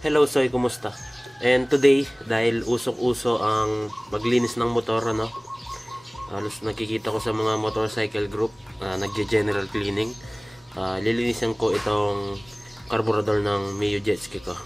Hello Soy, kumusta? And today, dahil usok-uso ang maglinis ng motor, ano? Halos nakikita ko sa mga motorcycle group, uh, nagje-general cleaning. Ah, lilinisan ko itong carburetor ng Mio jet ski ko.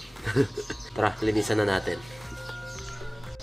Tara, linisan na natin.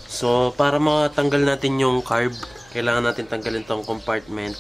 So, para matanggal natin yung carb, kailangan natin tanggalin tong compartment.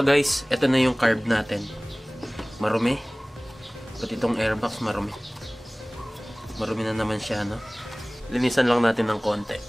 So guys, ito na yung carb natin. Marumi. Pati itong airbox marumi. Marumi na naman siya, no? Linisan lang natin ng konti.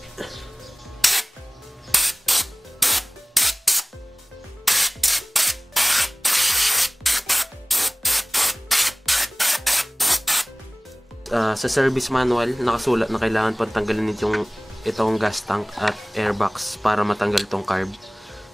Ah, sa service manual, nakasulat na kailangan pang tanggalin itong, itong gas tank at airbox para matanggal itong carb.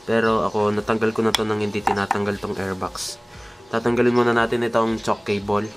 Pero ako, natanggal ko na to nang hindi tinatanggal tong airbox. Tatanggalin muna natin itong choke cable.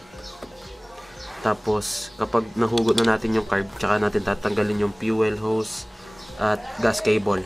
Tapos, kapag nahugot na natin yung carb, tsaka natin tatanggalin yung fuel hose at gas cable.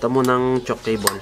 Ito ng choke cable.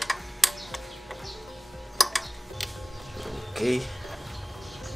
Okay.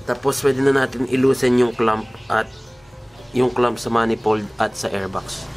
Tapos, pwede na natin ilusen yung clamp at yung clamp sa manifold at sa airbox.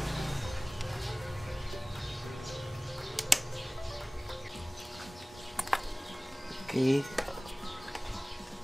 Okay.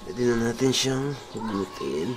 Pwede na natin siyang hugutin.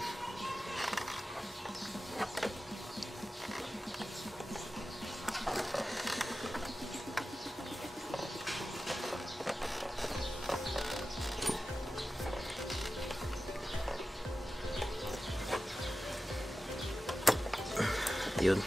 Yun.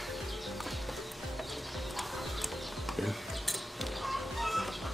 Yun.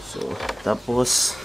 So, tapos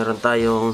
meron tayong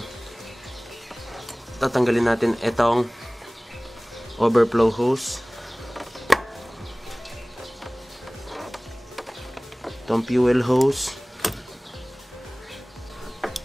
tatanggalin natin itong overflow hose. Itong fuel hose.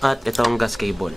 At itong gas cable.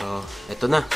So ito na.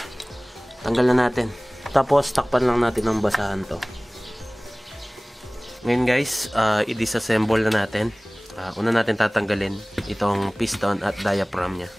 Tanggal na natin tapos, takpan lang natin ng basahan to. Ngayon guys, uh, i-disassemble na natin. Uh, una natin tatanggalin itong piston at diaphragm niya.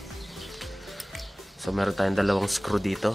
So, meron tayong dalawang screw dito.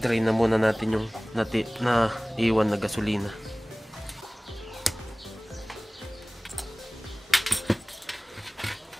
Drain na muna natin yung nati na iwan na gasolina.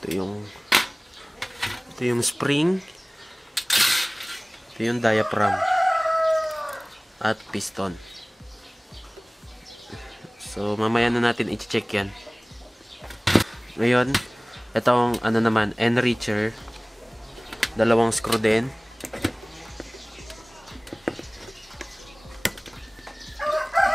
Ito yung ito yung spring ito yung diaphragm at piston. So, mamaya na natin i-check yan. Ngayon, itong ano naman, enricher. Dalawang screw din.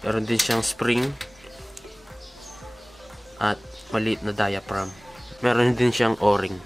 Meron din siyang spring at maliit na diaphragm. Meron din siyang o-ring.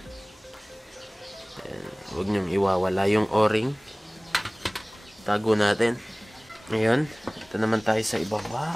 Ayan, huwag niyong iwawala yung o-ring. Tago natin. Ngayon, ito naman tayo sa ibaba.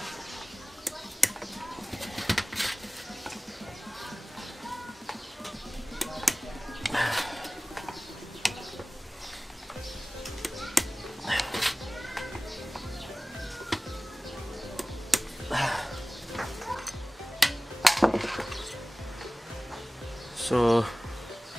So,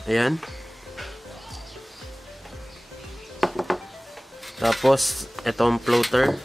ayan. Tapos, itong floater.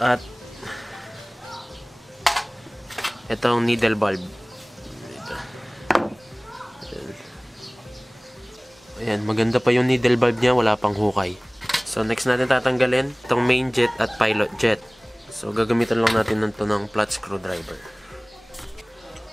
At, itong needle bulb. Ayan, maganda pa yung needle valve niya, wala pang hukay. So, next natin tatanggalin itong main jet at pilot jet. So, gagamitan lang natin nito ng flat screwdriver.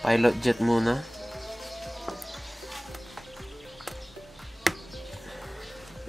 Pilot jet muna.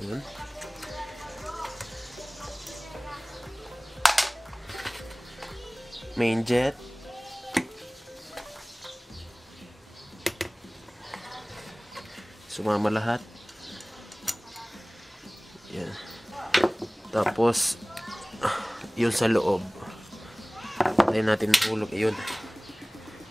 Ayan. Main jet. Sumama lahat. Yan. Tapos, yun sa loob. Tayo natin ng hulog. Ayun.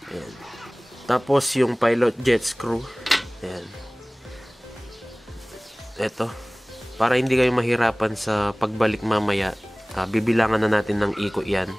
Ayan. Tapos, yung pilot jet screw. Ayan. Ito. Para hindi kayo mahirapan sa pagbalik mamaya, ah, bibilangan na natin ng ikot yan.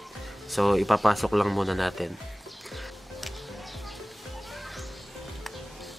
So, ipapasok lang muna natin.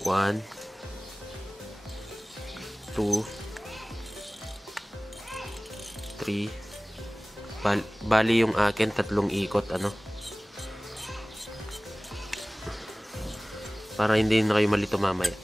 One, two, three, Bal bali yung akin, tatlong ikot, ano. Para hindi na kayo malito mamaya.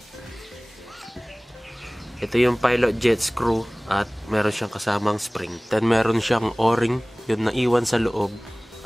Ito yung pilot jet screw at meron siyang kasamang spring. Then meron siyang o-ring, yun na iwan sa loob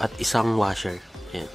at isang washer. Ayan.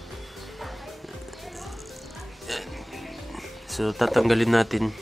So tatanggalin natin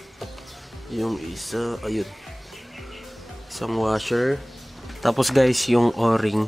yung isa, ayun. Isang washer. Tapos guys, yung o-ring,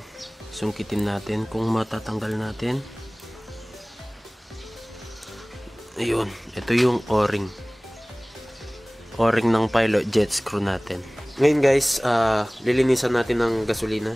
sungkitin natin kung matatanggal natin. Ayun, ito yung o-ring. O-ring ng pilot jet screw natin. Ngayon guys, ah, lilinisan natin ng gasolina.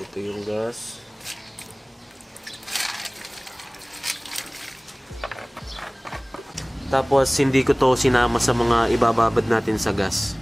Ito yung gas. Tapos hindi ko to sinama sa mga ibababad natin sa gas.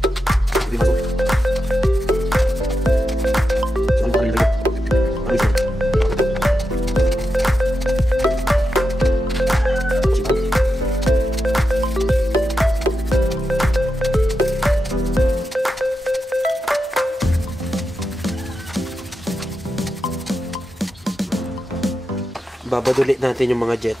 Babadulit natin yung mga jet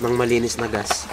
ng malinis na gas.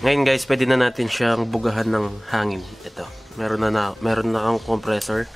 Ngayon guys, pwede na natin siyang bugahan ng hangin. Ito, meron na, na meron na akong compressor.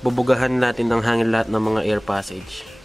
Bubugahan natin ng hangin lahat ng mga air passage.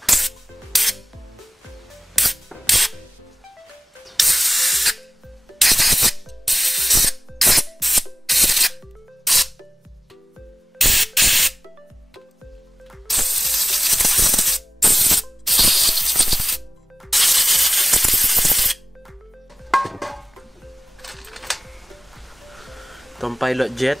Pilot jet.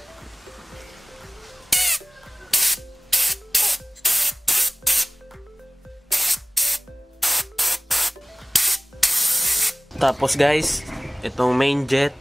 Tapos guys, itong main jet.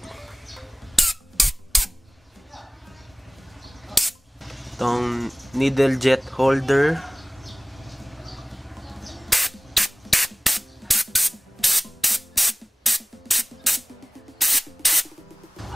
Itong needle jet holder.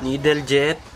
Needle jet.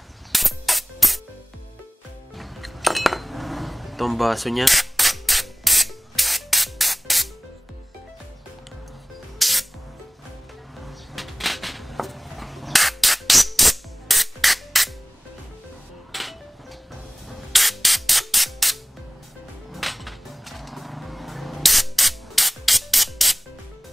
Itong baso niya.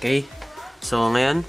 Okay. So, ngayon,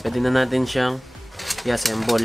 pwede na natin siyang i-assemble.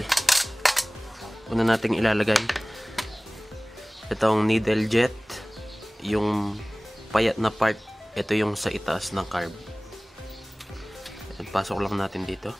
Una nating ilalagay itong needle jet, yung payat na part, ito yung sa itaas ng carb. Pasok lang natin dito.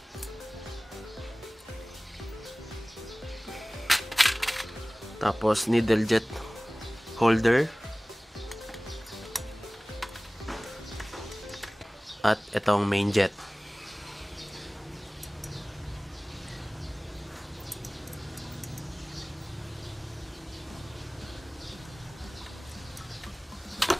Tapos needle jet holder. At itong main jet.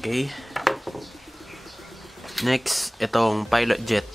Okay. Next, itong pilot jet.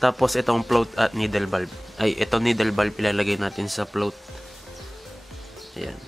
Tapos itong float at needle valve. Ay, ito needle valve ilalagay natin sa float. Ayan.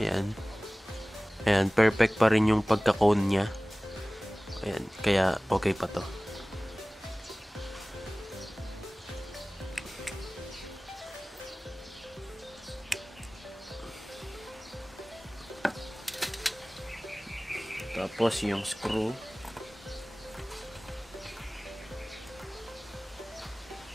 Ayan. Ayan, perfect pa rin yung pagka-cone niya. Ayan, kaya okay pa to. Tapos yung screw.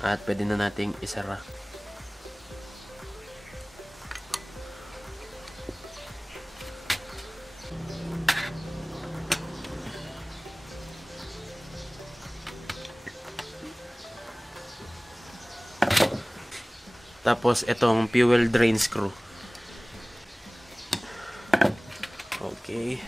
At pwede na nating isara. Tapos itong fuel drain screw. Okay.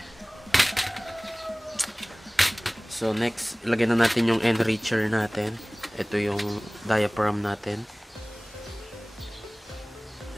So next, lagyan na natin yung enricher natin. Ito yung diaphragm natin.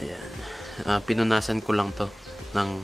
Ayan. Ah, pinunasan ko lang to ng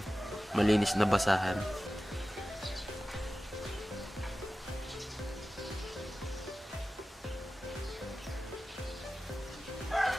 malinis na basahan.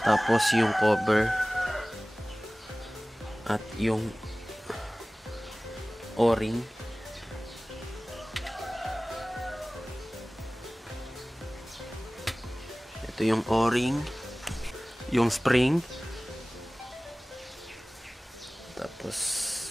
Tapos yung cover at yung o-ring ito yung o-ring yung spring tapos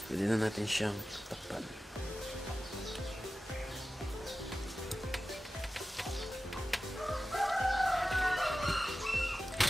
pwede na natin siyang takpan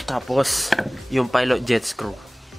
Tapos, yung pilot jet screw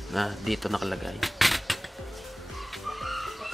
na dito nakalagay.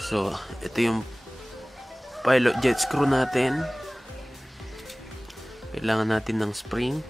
So, ito yung pilot jet screw natin. Kailangan natin ng spring.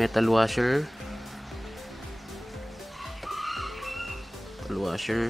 Metal washer. Metal washer.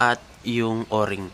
At yung o-ring.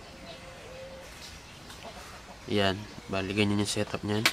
Yan. Bali, ganyan yung setup niyan.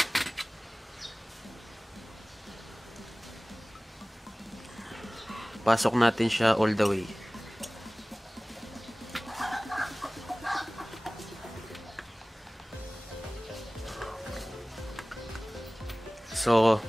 Pasok natin siya all the way. So,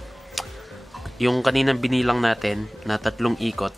yung kaninang binilang natin na tatlong ikot,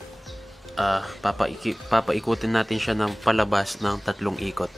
ah papaiki, papaikutin natin siya ng palabas ng tatlong ikot.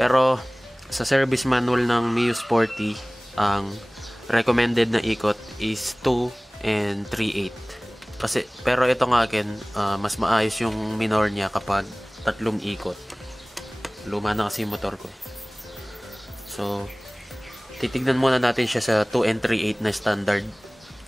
Pero, sa service manual ng Mio Sporty, ang recommended na ikot is 2 and 3/8. Kasi pero ito ng akin, ah, mas maayos yung minor niya kapag tatlong ikot. Luma na kasi yung motor ko. So, titignan muna natin siya sa 2 and 3/8 na standard.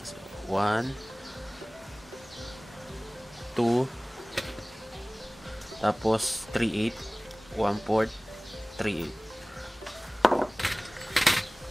So, 1 2 tapos 3/8 1 4 3/8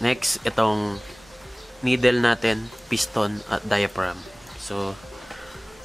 Next, itong needle natin, piston at diaphragm. So,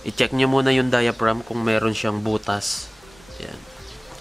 i-check nyo muna yung diaphragm kung meron siyang butas. Yan.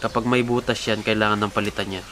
Kapag may butas yan, kailangan ng palitan.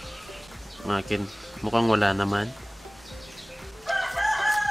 Ang akin, mukhang wala naman.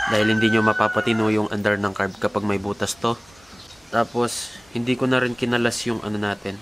Dahil hindi nyo mapapatino yung under ng carb kapag may butas to. Tapos, hindi ko na rin kinalas yung ano natin,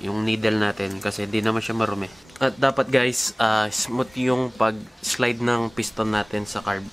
yung needle natin kasi hindi naman siya marumi. At dapat guys, ah, smooth yung pag-slide ng piston natin sa carb.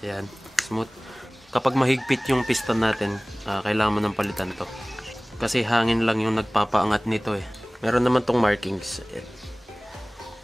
Ayan, smooth. Kapag mahigpit yung piston natin, ah, kailangan mo ng palitan to. Kasi hangin lang yung nagpapaangat nito eh. Meron naman tong markings.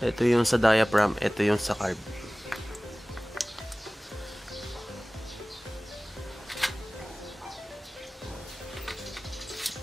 Ito yung sa diaphragm, ito yung sa carb.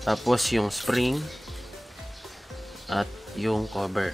Tapos yung spring at yung cover.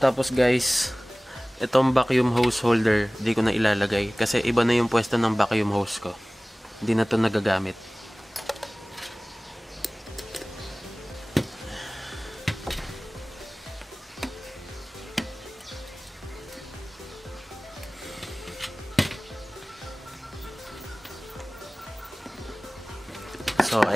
Tapos guys, itong vacuum hose holder, di ko na ilalagay kasi iba na yung pwesto ng vacuum hose ko. Hindi na to nagagamit.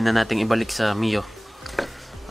Pwede na nating ibalik sa Mio.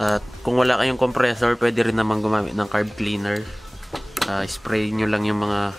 At kung wala kayong compressor, pwede rin naman gumamit ng carb cleaner. Ah, spray nyo lang yung mga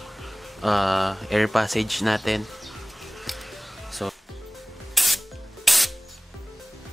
ah, air passage natin. So,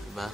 diba?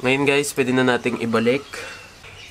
Ngayon guys, pwede na nating ibalik.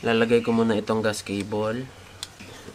Lalagay ko muna itong gas cable.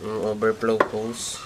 Yung overflow hose.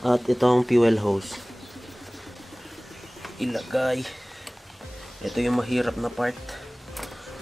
At itong fuel hose. Ilagay. Ito yung mahirap na part.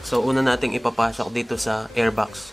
So, una nating ipapasok dito sa airbox.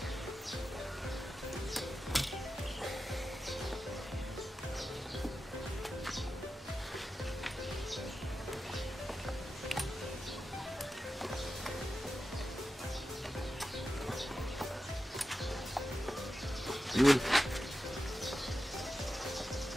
Yun.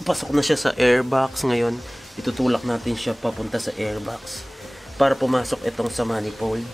Pasok na siya sa airbox ngayon. Itutulak natin siya papunta sa airbox para pumasok itong sa manifold.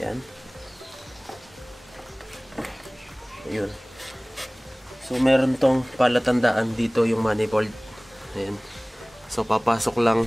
Ayan. Ayun. So, meron tong palatandaan dito yung manifold. Ayan. So, papasok lang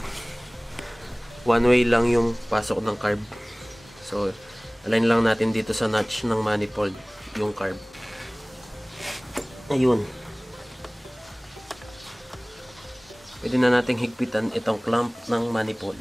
one way lang yung pasok ng carb. So, align lang natin dito sa notch ng manifold yung carb. Ayun. Pwede na nating higpitan itong clamp ng manifold.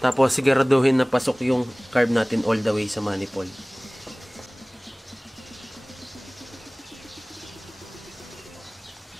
Tapos siguraduhin na pasok yung carb natin all the way sa manifold.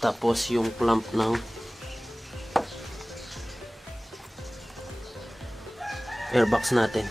Tapos yung clamp ng airbox natin.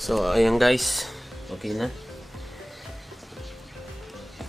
So, ayan guys. Okay na.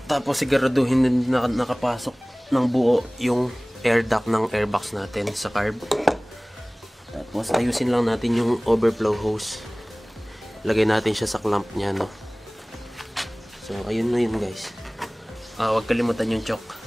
Tapos siguraduhin na nakapasok ng buo yung air duct ng airbox natin sa carb. Tapos ayusin lang natin yung overflow hose. Lagay natin siya sa clamp niya, no. So, ayun na yun guys. Ah, huwag kalimutan yung choke.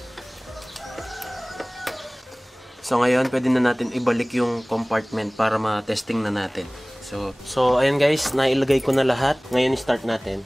So ngayon, pwede na natin ibalik yung compartment para ma-testing na natin. So, so ayan guys, nailagay ko na lahat. Ngayon start natin.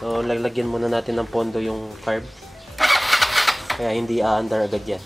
So lalagyan muna natin ng pondo yung carb. Kaya hindi aandar agad yan.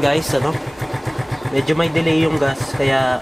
Guys, ano? Medyo may delay yung gas, kaya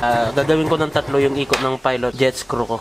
ah, gagawin ko ng tatlo yung ikot ng pilot jet screw ko.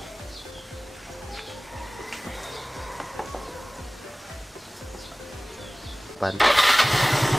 Pan.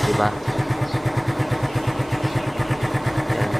Diba? Ayan.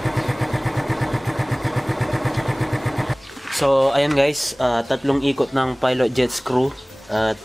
So, ayan guys, ah, tatlong ikot ng pilot jet screw. At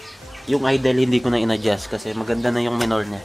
yung idle hindi ko na in-adjust kasi maganda na yung minor niya.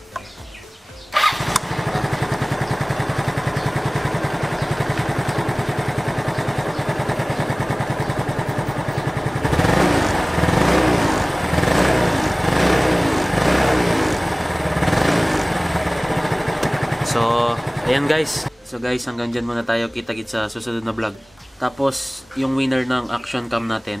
So, ayan guys. So guys, hanggang dyan muna tayo kita-kit sa susunod na vlog. Tapos, yung winner ng action cam natin,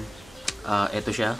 ah eto siya.